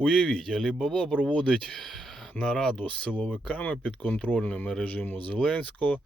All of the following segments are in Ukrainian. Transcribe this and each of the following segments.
Уявіть, Алібаба проводить нараду з силовиками підконтрольними режиму Зеленського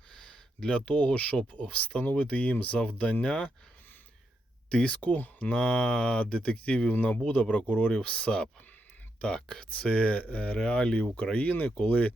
для того, щоб встановити їм завдання тиску на детективів НАБУ та прокурорів САП. Так, це е, реалії України, коли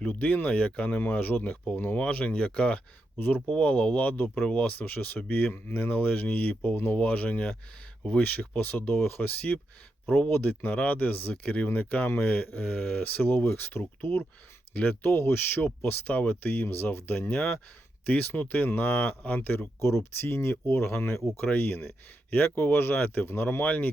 людина, яка не має жодних повноважень, яка узурпувала владу, привласнивши собі неналежні їй повноваження вищих посадових осіб, проводить наради з керівниками е, силових структур для того, щоб поставити їм завдання тиснути на антикорупційні органи України. Як ви вважаєте, в нормальній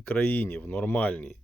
країні, в нормальній,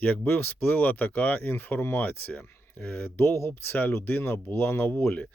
якби всплила така інформація, е, довго б ця людина була на волі,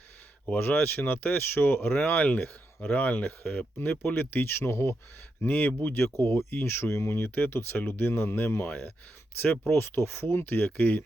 вважаючи на те, що реальних, реальних е, ні політичного, ні будь-якого іншого імунітету ця людина не має. Це просто фунт, який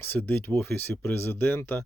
сидить в офісі президента.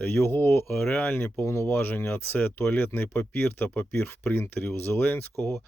Його реальні повноваження це туалетний папір та папір в принтері у Зеленського.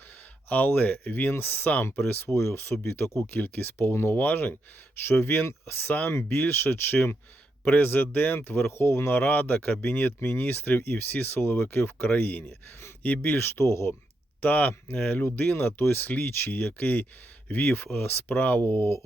Але він сам присвоїв собі таку кількість повноважень, що він сам більше, чим президент, Верховна Рада, Кабінет міністрів і всі силовики в країні. І більш того, та е, людина, той слідчий, який вів е, справу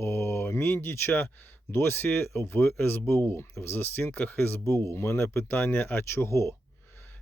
Міндіча, досі в СБУ, в застінках СБУ. У мене питання: а чого?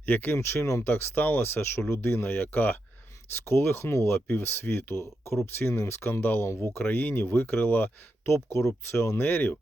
Яким чином так сталося, що людина, яка сколихнула півсвіту корупційним скандалом в Україні, викрила топ-корупціонерів е,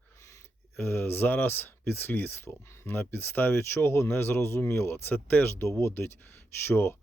зараз під слідством? На підставі чого не зрозуміло. Це теж доводить, що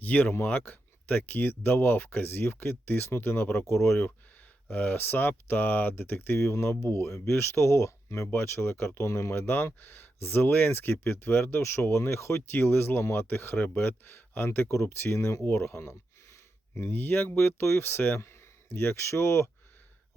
Єрмак таки давав вказівки тиснути на прокурорів е, САП та детективів НАБУ. Більш того, ми бачили картонний майдан. Зеленський підтвердив, що вони хотіли зламати хребет антикорупційним органам. Якби то і все. Якщо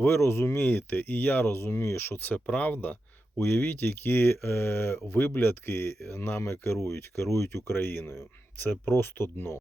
ви розумієте, і я розумію, що це правда, уявіть, які е, виблядки нами керують, керують Україною. Це просто дно.